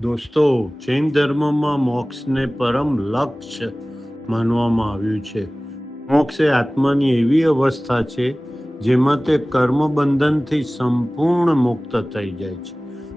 દોસ્તો, જૈન ધર્મમાં મોક્ષને પરમ લક્ષ્ય માનવામાં આવ્યું છે. મોક્ષ એ આત્માની એવી અવસ્થા છે, જેમાં તે કર્મ બંધનથી સંપૂર્ણ મુક્ત થઈ જાય છે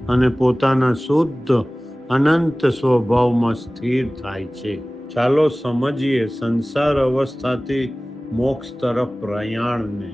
અને પોતાના શુદ્ધ, અનંત સ્વભાવમાં સ્થિર થાય છે. ચાલો સમજીએ સંસાર અવસ્થાથી મોક્ષ તરફ પ્રયાણને.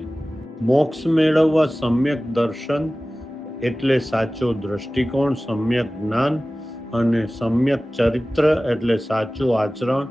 મોક્ષ મેળવવા સમ્યક દર્શન એટલે સાચો દ્રષ્ટિકોણ, સમ્યક જ્ઞાન અને સમ્યક ચરિત્ર એટલે સાચું આચરણ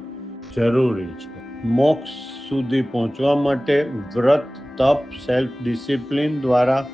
જરૂરી છે. મોક્ષ સુધી પહોંચવા માટે વ્રત, તપ સેલ્ફ ડિસિપ્લિન દ્વારા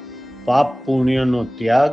પાપ પુણ્યનો ત્યાગ,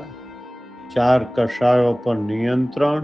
ચાર કષાયો પર નિયંત્રણ,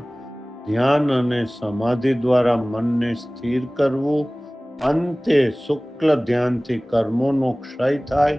ધ્યાન અને સમાધિ દ્વારા મનને સ્થિર કરવું, અંતે શુક્લ ધ્યાનથી કર્મોનો ક્ષય થાય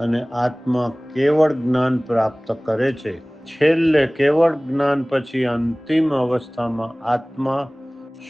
અને આત્મા કેવળ જ્ઞાન પ્રાપ્ત કરે છે. છેલ્લે કેવળ જ્ઞાન પછી અંતિમ અવસ્થામાં આત્મા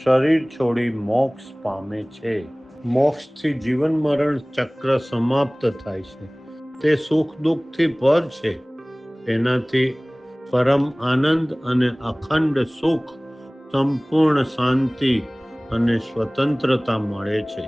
શરીર છોડી મોક્ષ પામે છે. મોક્ષથી જીવન મરણ ચક્ર સમાપ્ત થાય છે. તે સુખ દુઃખથી પર છે. એનાથી પરમ આનંદ અને અખંડ સુખ સંપૂર્ણ શાંતિ અને સ્વતંત્રતા મળે છે.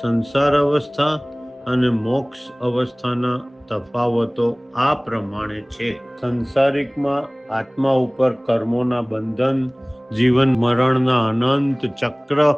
સંસાર અવસ્થા અને મોક્ષ અવસ્થાના તફાવતો આ પ્રમાણે છે. સંસારિકમાં આત્મા ઉપર કર્મોના બંધન, જીવન મરણના અનંત ચક્ર,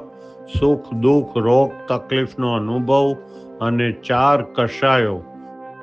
સુખ, દુઃખ, રોગ, તકલીફનો અનુભવ અને ચાર કષાયો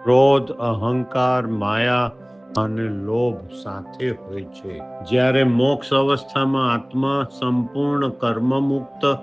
ક્રોધ, અહંકાર, માયા અને લોભ સાથે હોય છે. જ્યારે મોક્ષ અવસ્થામાં આત્મા સંપૂર્ણ કર્મમુક્ત,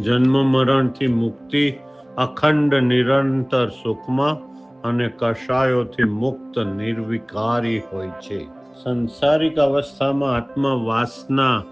જન્મ મરણથી મુક્તિ અખંડ નિરંતર સુખમાં અને કષાયોથી મુક્ત નિર્વિકારી હોય છે. સંસારિક અવસ્થામાં આત્મા વાસના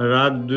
રાગ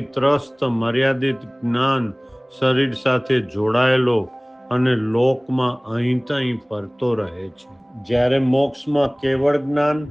ત્રસ્ત, મર્યાદિત જ્ઞાન શરીર સાથે જોડાયેલો અને લોકમાં અહીં તહીં ફરતો રહે છે. જ્યારે મોક્ષમાં કેવળ જ્ઞાન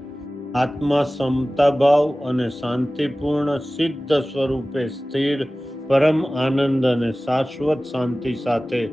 આત્મા સમતાભાવ અને શાંતિપૂર્ણ સિદ્ધ સ્વરૂપે સ્થિર, પરમ આનંદ અને શાશ્વત શાંતિ સાથે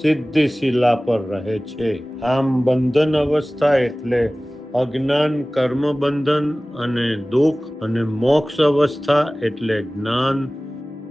સિદ્ધિ શિલા પર રહે છે. આમ બંધન અવસ્થા એટલે અજ્ઞાન કર્મ બંધન અને દુઃખ અને મોક્ષ અવસ્થા એટલે જ્ઞાન,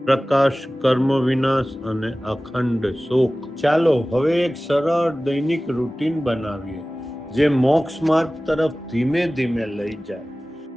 પ્રકાશ, કર્મ વિનાશ અને અખંડ સુખ. ચાલો હવે એક સરળ દૈનિક રૂટીન બનાવીએ. જે મોક્ષ માર્ગ તરફ ધીમે ધીમે લઈ જાય.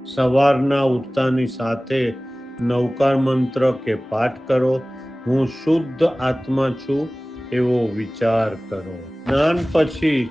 સવારના ઉઠતાની સાથે નૌકાર મંત્ર કે પાઠ કરો, હું શુદ્ધ આત્મા છું, એવો વિચાર કરો. જ્ઞાન પછી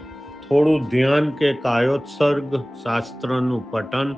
થોડું ધ્યાન કે કાયોત્સર્ગ શાસ્ત્રનું પઠન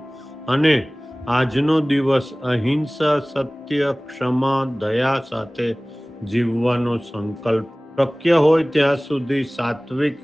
અને આજનો દિવસ અહિંસા, સત્ય, ક્ષમા, દયા સાથે જીવવાનો સંકલ્પ શક્ય હોય ત્યાં સુધી સાત્વિક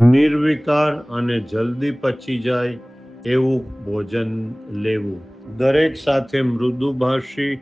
નિર્વિકાર અને જલ્દી પચી જાય એવું ભોજન લેવું. દરેક સાથે મૃદુભાષી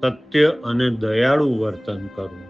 સત્ય અને દયાળુ વર્તન કરવું.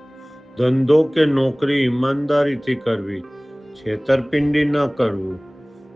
ધંધો કે નોકરી ઈમાનદારીથી કરવી, છેતરપિંડી ન કરવું.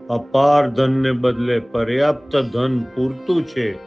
અપાર ધનને બદલે પર્યાપ્ત ધન પૂરતું છે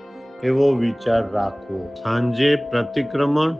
એવો વિચાર રાખવો. સાંજે પ્રતિક્રમણ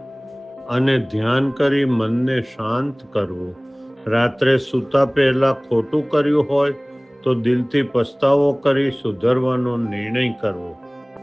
અને ધ્યાન કરી મનને શાંત કરવું. રાત્રે સૂતા પહેલાં ખોટું કર્યું હોય તો દિલથી પસ્તાવો કરી સુધરવાનો નિર્ણય કરવો.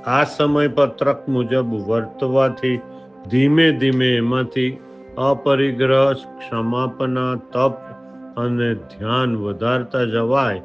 આ સમય પત્રક મુજબ વર્તવાથી ધીમે ધીમે એમાંથી અપરિગ્રહ, ક્ષમાપના, તપ અને ધ્યાન વધારતા જવાય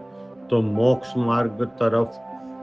તો મોક્ષ માર્ગ તરફ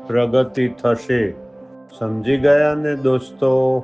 પ્રગતિ થશે. સમજી ગયા ને દોસ્તો?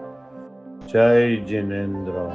જય જિનેન્દ્ર.